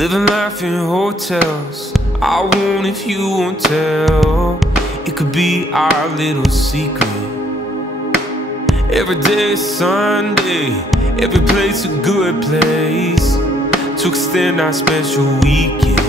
Living life in hotels. I won't if you won't tell. It could be our little secret. Every day is Sunday. Every place a good place to extend our special weekend.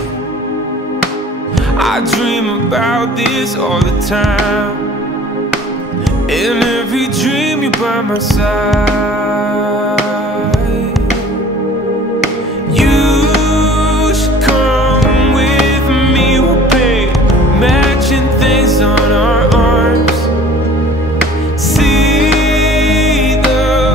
I dream about this all the time. In every dream, you're by my side.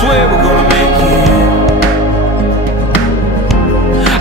Swear we're gonna make it.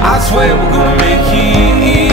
I swear we're gonna make it.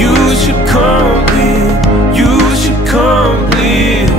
You should come with, you should come with,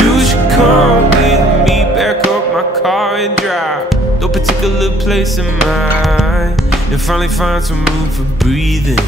you should come with me. Back up my car and drive. No particular place in mind. And finally find some room for breathing.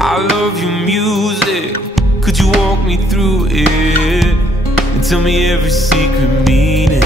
I love your music. Could you walk me through it? and tell me every secret meaning.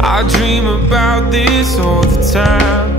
I dream about this all the time.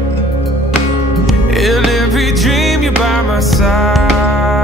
In every dream, you're by my side.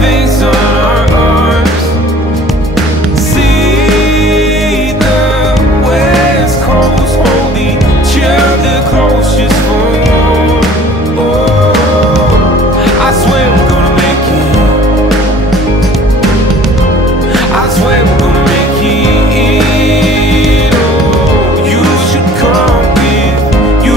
things on our own